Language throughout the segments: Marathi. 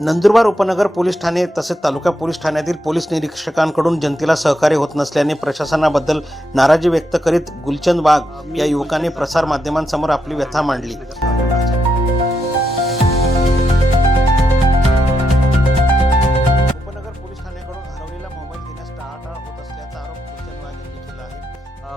नंदुरबार उपनगर पोलीस ठाणे तसेच तालुका पोलीस ठाण्यातील पोलीस निरीक्षकांकडून जनतेला सहकार्य होत नसल्याने प्रशासनाबद्दल नाराजी व्यक्त करीत गुलचंद वाघ या युवकाने प्रसार माध्यमांसमोर आपली व्यथा मांडली.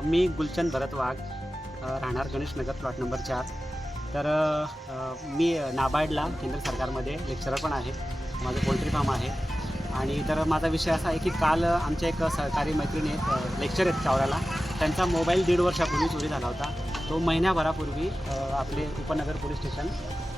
मी गुलचंद भरत वाघ राहणार गणेश नगर प्लॉट नंबर चार. तर मी नाबार्डला केंद्र सरकारमध्ये लेक्चरर पण आहे. माझं पोल्ट्री फार्म आहे. आणि तर माझा विषय असा आहे की काल आमच्या एक सहकारी मैत्रिणी लेक्चर आहेत चावराला त्यांचा मोबाईल दीड वर्षापूर्वी चोरी झाला होता. तो महिन्याभरापूर्वी आपले उपनगर पोलीस स्टेशन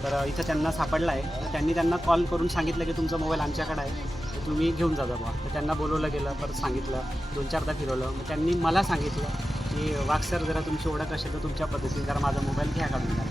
तर इथं त्यांना सापडला आहे तर त्यांनी त्यांना कॉल करून सांगितलं की तुमचा मोबाईल आमच्याकडे आहे. तर तुम्ही घेऊन जा बुवा तर त्यांना बोलवलं गेलं परत सांगितलं. दोन चारदा फिरवलं. मग त्यांनी मला सांगितलं की वाघ सर जरा तुमची ओळख असेल तर तुमच्या पद्धतीने जरा माझा मोबाईल घ्या काढून. द्या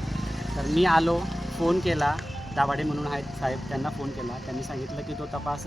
तर मी आलो फोन केला दाभाडे म्हणून आहेत साहेब त्यांना फोन केला. त्यांनी सांगितलं की तो तपास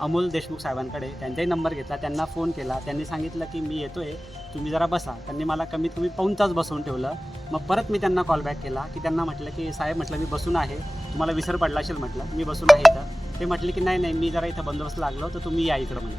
अमोल देशमुख साहेबांकडे. त्यांचाही नंबर घेतला त्यांना फोन केला. त्यांनी सांगितलं की मी येतो आहे तुम्ही जरा बसा. त्यांनी मला कमीत कमी पाऊन तास बसवून ठेवलं. मग परत मी त्यांना कॉल बॅक केला की त्यांना म्हटलं की साहेब म्हटलं मी बसून आहे. तुम्हाला विसर पडला असेल म्हटलं. मी बसून आहे इथं. ते म्हटले की नाही नाही मी जरा इथं बंदोबस्त लागलो तर तुम्ही या इकडं म्हणे.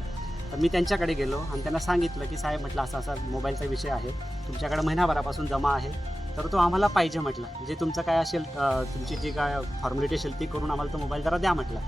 तर मी त्यांच्याकडे गेलो आणि त्यांना सांगितलं की साहेब म्हटलं असा असा मोबाईलचा विषय आहे. तुमच्याकडे महिनाभरापासून जमा आहे. तर तो आम्हाला पाहिजे म्हटला. जे तुमचं काय असेल तुमची जी काय फॉर्मॅलिटी असेल ती करून आम्हाला तो मोबाईल जरा द्या म्हटलं.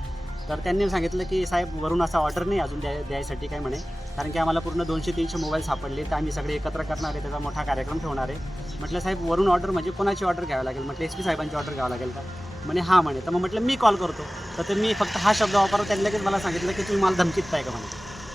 तर त्यांनी सांगितलं की साहेब वरून असा ऑर्डर नाही अजून द्या द्यायसाठी काय म्हणे. कारण की आम्हाला पूर्ण दोनशे तीनशे मोबाईल सापडले तर आम्ही सगळे एकत्र करणार आहे त्याचा मोठा कार्यक्रम ठेवणार आहे. म्हटलं साहेब वरून ऑर्डर म्हणजे कोणाची ऑर्डर घ्यावी लागेल? म्हटलं एस पी साहेबांची ऑर्डर घ्यावं लागेल का? म्हणे हां म्हणे. तर मग म्हटलं मी कॉल करतो. तर ते मी फक्त हा शब्द वापरला त्यांनी लगेच मला सांगितलं की तुम्ही मला धमकीत आहे का? म्हणे.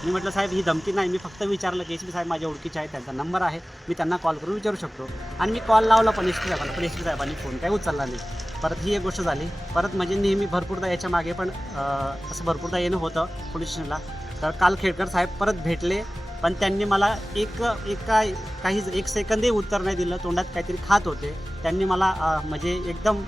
मी म्हटलं साहेब ही धमकी नाही. मी फक्त विचारलं की एस पी साहेब माझ्या ओळखीचे आहेत. त्यांचा नंबर आहे. मी त्यांना कॉल करून विचारू शकतो. आणि मी कॉल लावला पण एस पी साहेबांना पण एस पी साहेबांनी फोन काही उचलला नाही. परत ही एक गोष्ट झाली. परत म्हणजे नेहमी भरपूरदा याच्या मागे पण असं भरपूरदा येणं होतं पोलीस स्टेशनला. तर काल खेडकर साहेब परत भेटले. पण त्यांनी मला एक एका काही एक सेकंदही उत्तर नाही दिलं. तोंडात काहीतरी खात होते. त्यांनी मला म्हणजे एकदम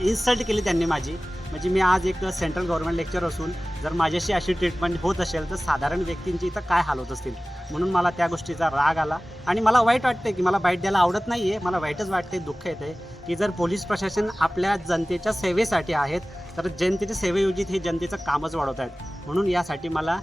इन्सल्ट केली त्यांनी माझी. म्हणजे मी आज एक सेंट्रल गव्हर्नमेंट लेक्चर असून जर माझ्याशी अशी ट्रीटमेंट होत असेल तर साधारण व्यक्तींची इथं काय हाल होत असतील? म्हणून मला त्या गोष्टीचा राग आला. आणि मला वाईट वाटते की मला बाईट द्यायला आवडत नाही आहे मला वाईटच वाटते दुःख येते की जर पोलीस प्रशासन आपल्या जनतेच्या सेवेसाठी आहेत तर जनतेच्या सेवेयोजित हे जनतेचं कामच वाढवत आहेत. म्हणून यासाठी मला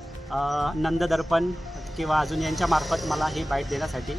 नंददर्पण किंवा अजून यांच्यामार्फत मला ही बाईट देण्यासाठी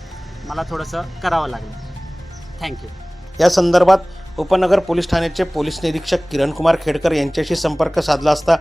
मला थोडंसं करावं लागलं. थँक्यू या संदर्भात उपनगर पोलीस ठाण्याचे पोलीस निरीक्षक किरणकुमार खेडकर यांच्याशी संपर्क साधला असता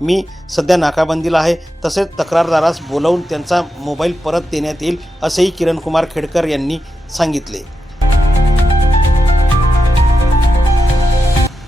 मी सध्या नाकाबंदीला आहे. तसेच तक्रारदारास बोलावून त्यांचा मोबाईल परत देण्यात येईल असेही किरणकुमार खेडकर यांनी सांगितले.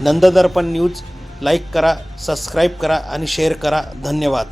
नंददर्पण न्यूज लाईक करा सबस्क्राईब करा आणि शेअर करा. धन्यवाद.